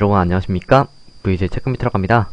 여러분 안녕하십니까? VJ 체크미터라고 합니다.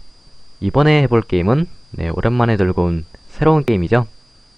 이번에 해볼 게임은 네 오랜만에 들고 온 새로운 게임이죠.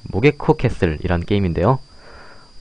모게코 캐슬이란 게임인데요.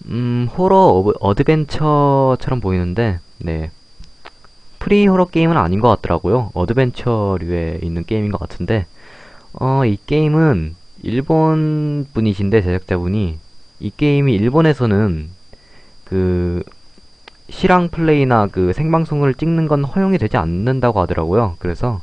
음 호러 어드벤처처럼 보이는데 네 프리 호러 게임은 아닌 것 같더라고요. 어드벤처류에 있는 게임인 것 같은데 어 이 게임은 일본 분이신데 제작자분이 이 게임이 일본에서는 그 실황 플레이나 그 생방송을 찍는 건 허용이 되지 않는다고 하더라고요. 그래서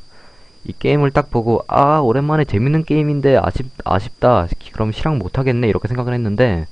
이 게임을 딱 보고 아 오랜만에 재밌는 게임인데 아쉽 아쉽다. 그럼 실황 못 하겠네 이렇게 생각을 했는데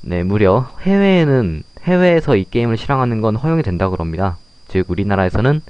네 무려 해외에는 해외에서 이 게임을 실황하는 건 허용이 된다 그럽니다. 즉 우리나라에서는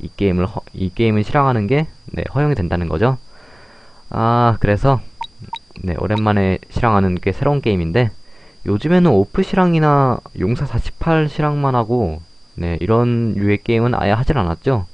이 게임을 허, 이 게임을 실황하는 게 네, 허용이 된다는 거죠. 아 그래서 네 오랜만에 실황하는 게 새로운 게임인데 요즘에는 오프 실황이나 용사 48 실황만 하고 네 이런 류의 게임은 아예 하질 않았죠.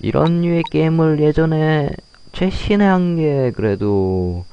이런 류의 게임을 예전에 최신에 한 게 그래도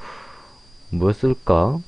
뭐였을까?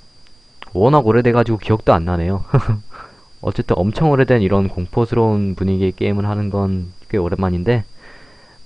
워낙 오래돼가지고 기억도 안 나네요. 어쨌든 엄청 오래된 이런 공포스러운 분위기의 게임을 하는 건 꽤 오랜만인데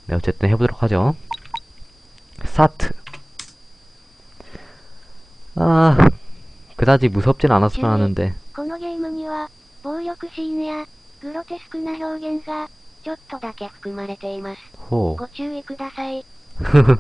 네 어쨌든 해보도록 하죠. 사트. 아 그다지 무섭진 않았으면 하는데 このゲームには、暴力シーンや、グロテスクな表現が、ちょっとだけ含まれています。 호. ご注意ください。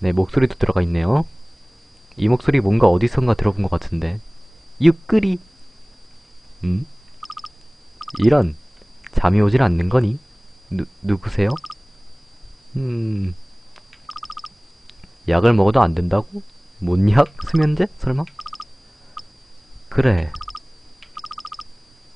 네, 목소리도 들어가 있네요. 이 목소리 뭔가 어디선가 들어본 것 같은데. 유끄리. 음? 이런. 잠이 오질 않는 거니? 누, 누구세요? 음. 약을 먹어도 안 된다고? 뭔 약? 수면제? 설마? 그래.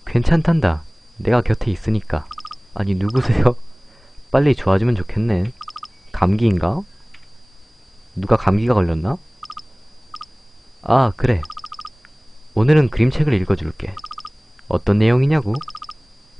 괜찮단다. 내가 곁에 있으니까. 아니, 누구세요? 빨리 좋아지면 좋겠네. 감기인가? 누가 감기가 걸렸나? 아, 그래. 오늘은 그림책을 읽어줄게. 어떤 내용이냐고?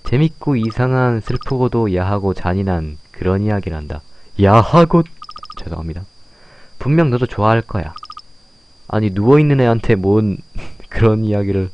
재밌고 이상한 슬프고도 야하고 잔인한 그런 이야기란다. 야하고 죄송합니다. 분명 너도 좋아할 거야. 아니 누워있는 애한테 뭔 그런 이야기를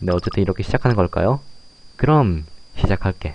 네 어쨌든 이렇게 시작하는 걸까요? 그럼 시작할게.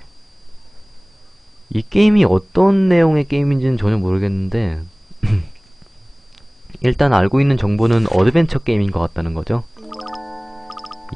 이 게임이 어떤 내용의 게임인지는 전혀 모르겠는데 일단 알고 있는 정보는 어드벤처 게임인 것 같다는 거죠.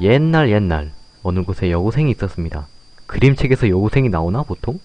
옛날 옛날 어느 곳에 여고생이 있었습니다. 그림책에서 여고생이 나오나 보통?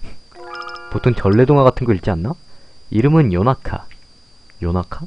보통 전래동화 같은 거 읽지 않나? 이름은 요나카. 요나카?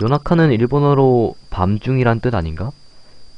요나카는 일본어로 밤중이란 뜻 아닌가?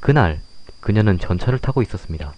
그날 그녀는 전차를 타고 있었습니다.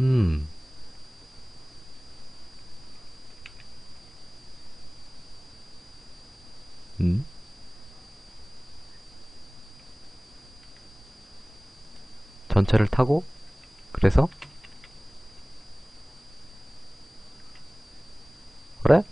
음. 음? 전차를 타고 그래서 그래?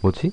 뭐지?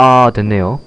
아 됐네요.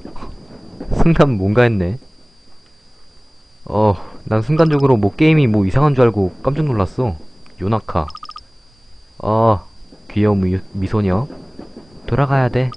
순간 뭔가 했네. 어난 순간적으로 뭐 게임이 뭐 이상한 줄 알고 깜짝 놀랐어. 요나카. 아 귀여운 미, 미소녀. 돌아가야 돼.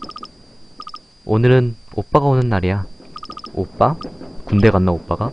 오늘은 오빠가 오는 날이야. 오빠? 군대 갔나 오빠가?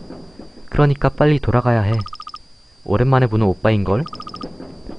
그러니까 빨리 돌아가야 해. 오랜만에 보는 오빠인걸?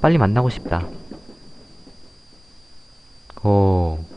빨리 만나고 싶다. 어...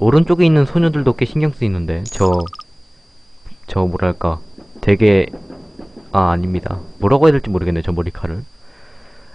오른쪽에 있는 소녀들도 꽤 신경 쓰이는데 저... 저 뭐랄까 되게... 아 아닙니다. 뭐라고 해야 될지 모르겠네 저 머리카락을.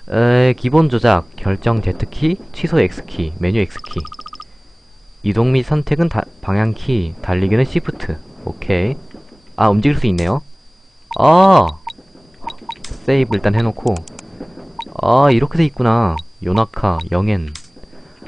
에, 기본 조작, 결정 Z키, 취소 X키, 메뉴 X키. 이동 및 선택은 다, 방향키, 달리기는 Shift. 오케이. 아 움직일 수 있네요. 아! 세이브 일단 해놓고. 아 이렇게 돼 있구나. 요나카, 영엔.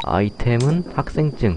아이템은 학생증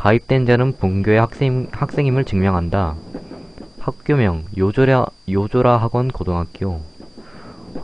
가입된 자는 본교의 학생, 학생임을 증명한다 학교명 요조라, 요조라 학원 고등학교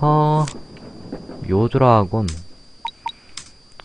아 요조라 학원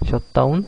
셧다운?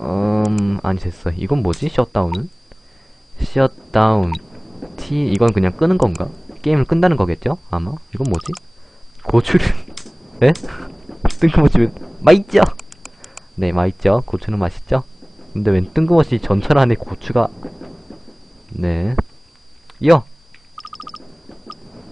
음 아니 됐어 이건 뭐지 셧다운은? 셧다운 T 이건 그냥 끄는 건가? 게임을 끈다는 거겠죠? 아마 이건 뭐지? 고추를 네? 뜬금없이 맛있죠? 네 맛있죠? 고추는 맛있죠? 근데 웬 뜬금없이 전철 안에 고추가 네. 이어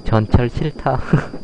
전철 싫다.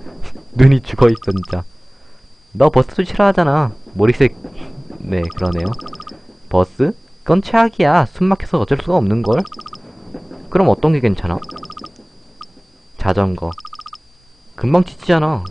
눈이 죽어있어 진짜 너 버스도 싫어하잖아. 머리색 네 그러네요. 버스? 그건 최악이야. 숨 막혀서 어쩔 수가 없는걸. 그럼 어떤 게 괜찮아? 자전거. 금방 지치잖아.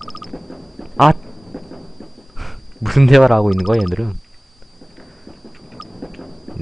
아 무슨 대화를 하고 있는 거야 얘들은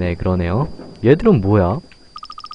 네 그러네요 얘들은 뭐야?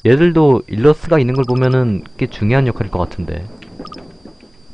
얘들도 일러스가 있는 걸 보면은 꽤 중요한 역할일 것 같은데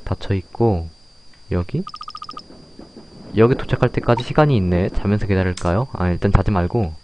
닫혀있고 여기? 여기 도착할 때까지 시간이 있네 자면서 기다릴까요? 아 일단 자지 말고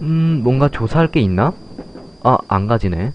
음 뭔가 조사할 게 있나? 아 안 가지네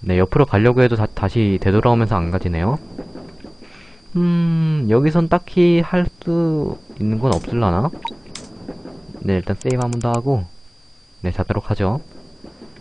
네 옆으로 가려고 해도 다, 다시 되돌아오면서 안 가지네요 음 여기선 딱히 할 수 있는 건 없을라나? 네 일단 세이브 한 번 더 하고 네 자도록 하죠.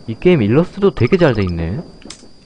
이 게임 일러스트도 되게 잘 돼 있네.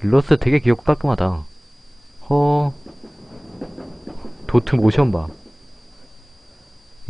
일러스트 되게 귀엽고 깔끔하다. 허. 도트 모션 봐.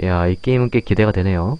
이야 이 게임은 꽤 기대가 되네요.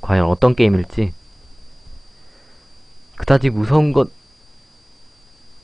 과연 어떤 게임일지. 그다지 무서운 것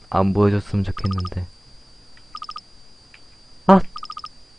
안 보여줬으면 좋겠는데. 아!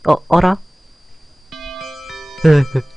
어, 어라?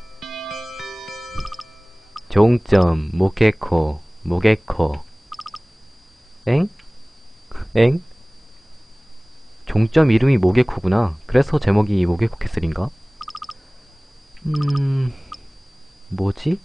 종점, 모게코, 모게코. 엥? 엥? 종점 이름이 모게코구나. 그래서 제목이 모게코 캐슬인가? 음, 뭐지?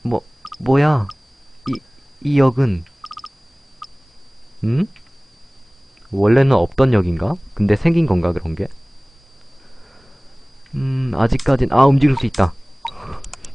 뭐, 뭐야? 이, 이 역은, 음? 원래는 없던 역인가? 근데 생긴 건가, 그런 게? 음, 아직까진, 아, 움직일 수 있다.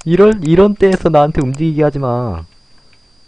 이럴, 이런 때에서 나한테 움직이게 하지 마.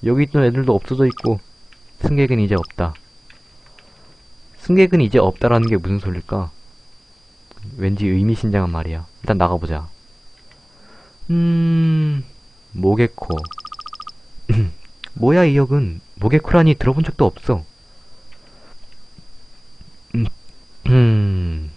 여기 있던 애들도 없어져 있고, 승객은 이제 없다. 승객은 이제 없다라는 게 무슨 소릴까? 왠지 의미심장한 말이야. 일단 나가보자. 음, 모게코. 뭐야, 이 역은. 모게코라니 들어본 적도 없어. 음, 음.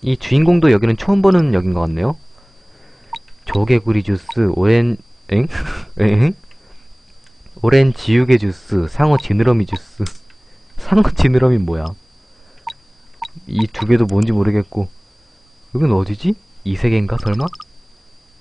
이 주인공도 여기는 처음 보는 역인 것 같네요. 조개구리 주스, 오렌, 엥? 엥? 오렌 지우개 주스, 상어 지느러미 주스. 상어 지느러미 뭐야? 이 두 개도 뭔지 모르겠고. 여긴 어디지? 이 세계인가, 설마?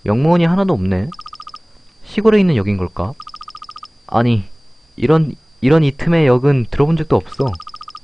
역무원이 하나도 없네. 시골에 있는 역인 걸까? 아니, 이런, 이런 이 틈의 역은 들어본 적도 없어.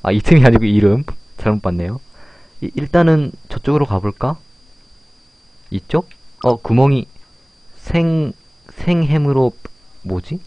아, 이 틈이 아니고 이름. 잘못 봤네요. 이- 일단은 저쪽으로 가볼까? 이쪽? 어, 구멍이 생, 생햄으로, 뭐지?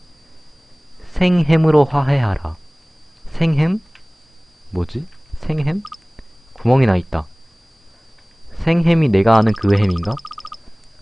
생햄으로 화해하라. 생햄? 뭐지? 생햄? 구멍이 나 있다. 생햄이 내가 아는 그 햄인가?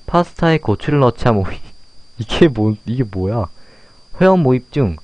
파스타에 고추를 넣자 모임. 이게 뭐, 이게 뭐야? 회원 모임 중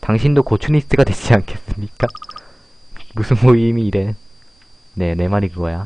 당신도 고추니스트가 되지 않겠습니까? 무슨 모임이 이래? 네, 내 말이 그거야.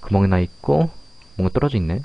구멍이 나 있고 뭔가 떨어져 있네.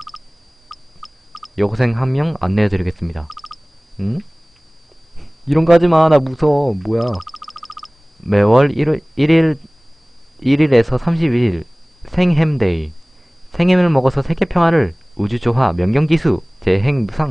여고생 한 명 안내해드리겠습니다. 응? 이런 거 하지 마. 나 무서워. 뭐야. 매월 1일, 1일, 1일에서 31일 생햄데이. 생햄을 먹어서 세계 평화를 우주조화, 명경기수, 재행무상.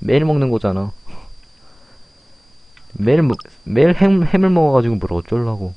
매일 먹는 거잖아. 매일, 먹- 매일 햄, 햄을 먹어가지고 뭘 어쩌려고.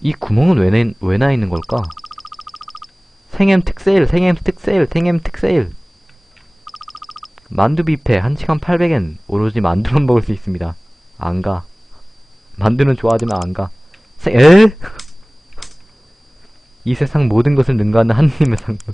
이 구멍은 왜, 내, 왜 나 있는 걸까? 생햄 특세일, 생햄 특세일, 생햄 특세일. 만두 뷔페 1시간 800엔. 오로지 만두만 먹을 수 있습니다. 안 가. 만두는 좋아하지만 안 가. 세, 에? 이 세상 모든 것을 능가하는 하느님의 상품.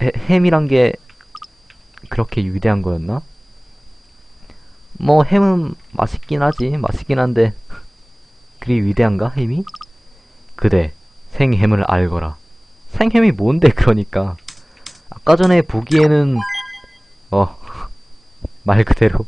해- 햄이란 게 그렇게 위대한 거였나? 뭐 햄은 맛있긴 하지. 맛있긴 한데 그리 위대한가 햄이? 그대 생햄을 알거라. 생햄이 뭔데 그러니까. 아까 전에 보기에는 어 말 그대로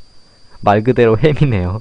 말 그대로 햄이네요.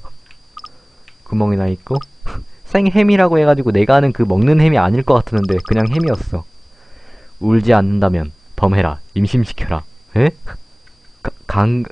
구멍이 나 있고 생햄이라고 해가지고 내가 아는 그 먹는 햄이 아닐 것 같았는데 그냥 햄이었어. 울지 않는다면 범해라 임신시켜라. 에? 가, 강...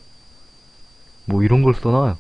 뭐 이런 걸 써놔.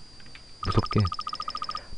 무섭게.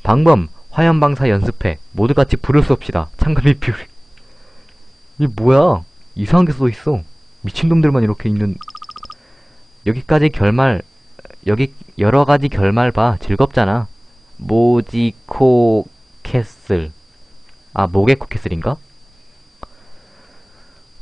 방범 화염방사 연습회 모두 같이 불을 쏩시다. 참가비 뷰. 이 뭐야? 이상한 게 써있어. 미친놈들만 이렇게 있는. 여기까지 결말, 여기 여러 가지 결말 봐. 즐겁잖아. 모지코 캐슬. 아, 모게코 캐슬인가?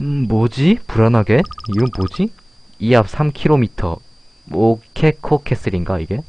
음, 뭐지? 불안하게? 이건 뭐지? 이 앞 3km. 모케코 캐슬인가, 이게?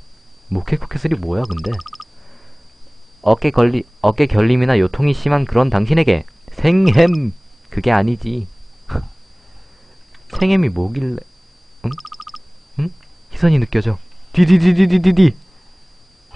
모케코 캐슬이 뭐야, 근데? 어깨 걸리, 어깨 결림이나 요통이 심한 그런 당신에게 생햄! 그게 아니지. 생햄이 뭐길래, 응? 응? 시선이 느껴져. 디디디디디디디!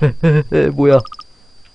헤헤헤, 뭐야.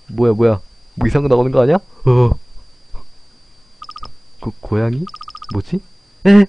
뭐야, 뭐야. 뭐 이상한 거 나오는 거 아니야? 어. 그, 고양이? 뭐지? 에?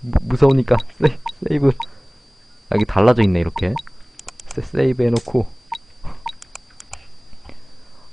무, 무서우니까, 세, 세이브. 아, 여기 달라져 있네, 이렇게. 세, 세이브 해놓고.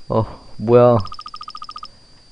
어, 뭐야.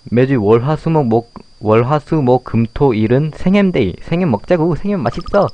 매주 월화수목 목, 월화수목 금토 일은 생햄데이. 생햄 먹자고. 생햄 맛있어.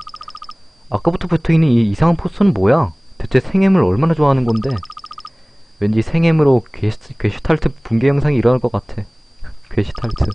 아까부터 붙어있는 이 이상한 포스는 뭐야? 대체 생햄을 얼마나 좋아하는 건데? 왠지 생햄으로 괴슈, 괴슈탈트 붕괴 영상이 일어날 것 같아. 괴슈탈트.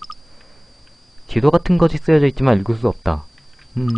지도 같은 것이 쓰여져 있지만 읽을 수 없다. 음,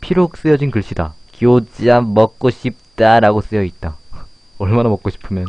피로 쓰여진 글씨다. 교자 먹고 싶다 라고 쓰여 있다. 얼마나 먹고 싶으면.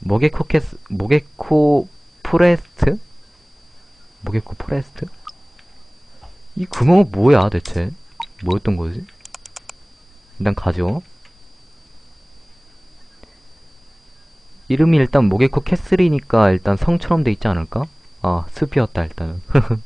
모게코 캐스, 모게코 포레스트? 모게코 포레스트? 이 구멍은 뭐야, 대체? 뭐였던 거지? 일단 가죠. 이름이 일단 모게코 캐슬이니까 일단 성처럼 돼 있지 않을까? 아, 숲이었다, 일단은.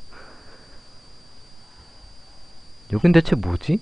여긴 대체 뭐지?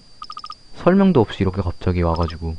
설명도 없이 이렇게 갑자기 와가지고.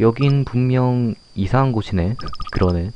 여긴 분명 이상한 곳이네. 그러네.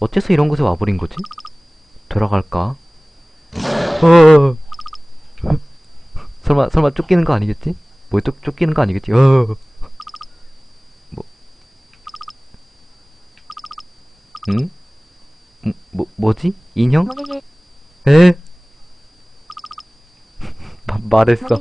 어째서 이런 곳에 와버린 거지? 돌아갈까? 어. 설마, 설마 쫓기는 거 아니겠지? 뭐 쫓, 쫓기는 거 아니겠지? 어. 뭐. 응? 뭐, 뭐, 뭐지? 인형? 에? 마, 말했어.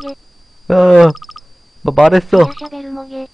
아, 마, 말했어. 모게,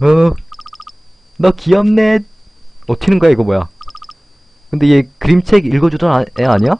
어, 너 귀엽네. 어, 튀는 거야, 이거 뭐야? 근데 얘 그림책 읽어주던 아, 애 아니야?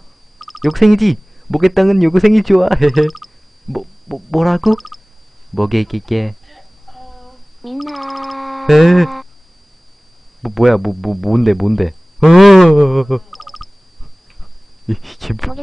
욕생이지? 목의 땅은 요구생이 좋아. 헤헤. 뭐, 뭐, 뭐라고? 목에 기게. 민나. 에. 뭐, 뭐야, 뭐, 뭐, 뭔데, 뭔데? 어, 이- 이게 뭐,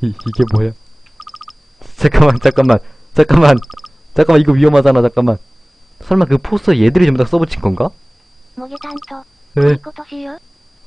이게 뭐야? 잠깐만, 잠깐만, 잠깐만, 잠깐만, 이거 위험하잖아, 잠깐만. 설마 그 포스터 얘들이 전부 다 써붙인 건가? 모게 탄토. 에, 이코토시요?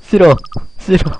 싫어, 싫어.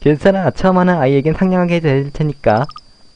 괜찮아, 처음 하는 아이에겐 상냥하게 될 테니까.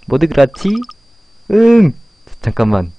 모두 그렇지? 응! 잠깐만.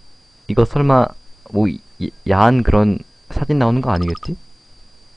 이거 설마, 뭐, 이- 야한 그런 사진 나오는 거 아니겠지?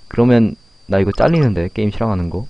그러면, 나 이거 잘리는데, 게임 실행하는 거.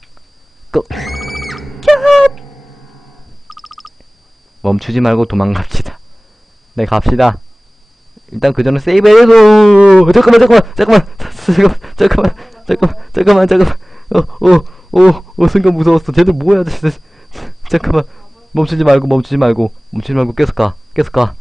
끄, 캬! 멈추지 말고 도망갑시다. 네, 갑시다. 일단 그 전에 세이브 해줘! 잠깐만, 잠깐만, 잠깐만, 잠깐만, 잠깐만, 잠깐만, 잠깐만, 잠깐만. 어, 어, 어, 어, 순간 무서웠어. 쟤들 뭐야, 진짜. 잠깐만. 멈추지 말고, 멈추지 말고, 멈추지 말고 계속 가, 계속 가.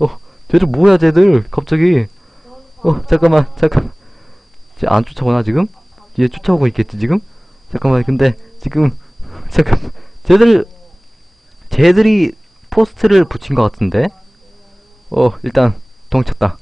어, 쟤들 뭐야, 쟤들. 갑자기. 어, 잠깐만, 잠깐만. 쟤 안 쫓아오나, 지금? 얘 쫓아오고 있겠지, 지금? 잠깐만, 근데, 지금, 잠깐, 쟤들, 쟤들이 포스트를 붙인 것 같은데? 어, 일단, 도망쳤다.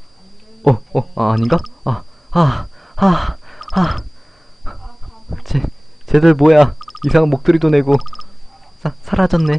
어, 어, 아, 아닌가? 아, 아, 아, 아. 쟤, 쟤들 뭐야? 이상한 목소리도 내고 사, 사라졌네.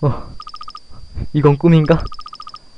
어, 이건 꿈인가?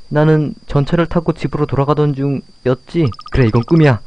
나는 전철을 타고 집으로 돌아가던 중이었지. 그래, 이건 꿈이야.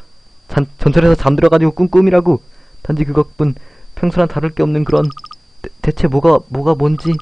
잔, 전철에서 잠들어가지고 꿈 꿈이라고. 단지 그것뿐 평소랑 다를 게 없는 그런 대, 대체 뭐가 뭐가 뭔지.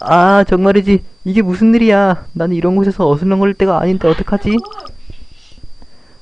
아, 정말이지. 이게 무슨 일이야? 나는 이런 곳에서 어슬렁거릴 때가 아닌데 어떡하지?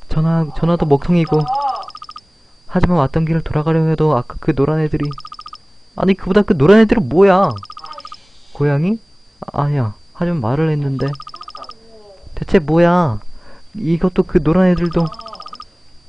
전화 전화도 먹통이고. 하지만 왔던 길을 돌아가려 해도 아까 그 노란 애들이 아니 그보다 그 노란 애들은 뭐야? 고양이? 아, 아니야. 하지만 말을 했는데 대체 뭐야? 이것도 그 노란 애들도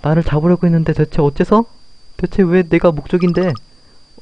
나를 잡으려고 했는데 대체 어째서? 대체 왜 내가 목적인데?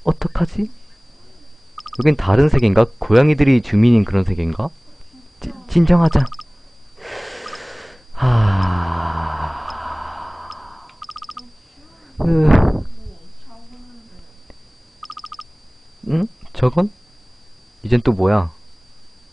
어떡하지? 여긴 다른 세계인가? 고양이들이 주민인 그런 세계인가? 지, 진정하자. 하... 으, 응? 저건? 이젠 또 뭐야?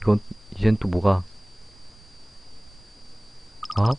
이건, 이젠 또 뭐가? 아?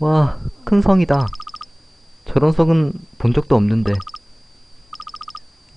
와, 큰 성이다. 저런 성은 본 적도 없는데.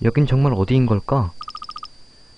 여긴 정말 어디인 걸까?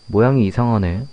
모양이 이상하네.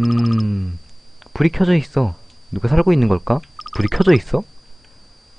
음, 불이 켜져 있어. 누가 살고 있는 걸까? 불이 켜져 있어?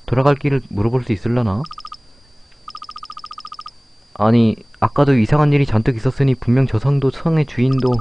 돌아갈 길을 물어볼 수 있을라나? 아니, 아까도 이상한 일이 잔뜩 있었으니 분명 저 성도 성의 주인도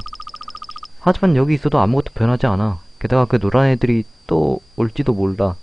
하지만 여기 있어도 아무것도 변하지 않아. 게다가 그 노란 애들이 또 올지도 몰라.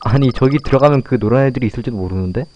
아니, 저기 들어가면 그 노란 애들이 있을지도 모르는데?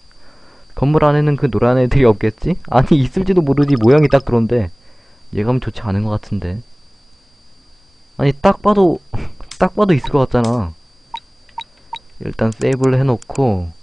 건물 안에는 그 노란 애들이 없겠지? 아니, 있을지도 모르지. 모양이 딱 그런데. 예감은 좋지 않은 것 같은데. 아니, 딱 봐도, 딱 봐도 있을 것 같잖아. 일단 세이브를 해놓고,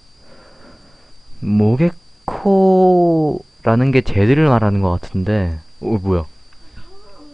모게코라는 게 쟤들을 말하는 것 같은데, 어, 뭐야?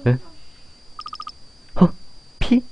에? 헉, 피?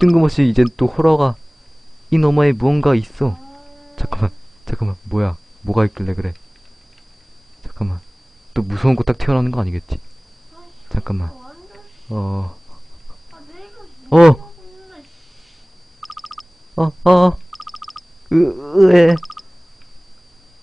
뜬금없이 이젠 또 호러가 이 너머에 무언가 있어. 잠깐만, 잠깐만, 뭐야? 뭐가 있길래 그래? 잠깐만, 또 무서운 거 딱 튀어나오는 거 아니겠지? 잠깐만, 어, 어, 어, 어, 으, 으에.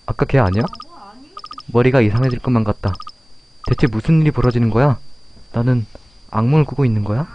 아까 걔 아니야? 머리가 이상해질 것만 같다. 대체 무슨 일이 벌어지는 거야? 나는 악몽을 꾸고 있는 거야?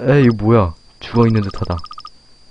에이, 이거 뭐야? 죽어 있는 듯하다.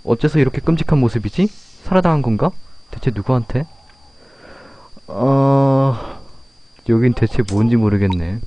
어째서 이렇게 끔찍한 모습이지? 살아당한 건가? 대체 누구한테? 어, 여긴 대체 뭔지 모르겠네.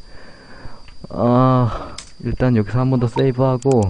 아, 일단 여기서 한 번 더 세이브하고,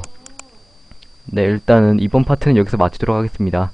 네, 일단은 이번 파트는 여기서 마치도록 하겠습니다.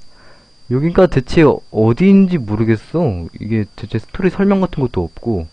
여기가 대체 어디인지 모르겠어. 이게 대체 스토리 설명 같은 것도 없고.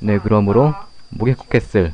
네, 그러므로 캐슬.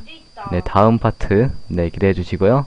네, 다음 파트. 네, 기대해 주시고요.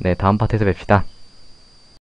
네, 다음 파트에서 뵙시다.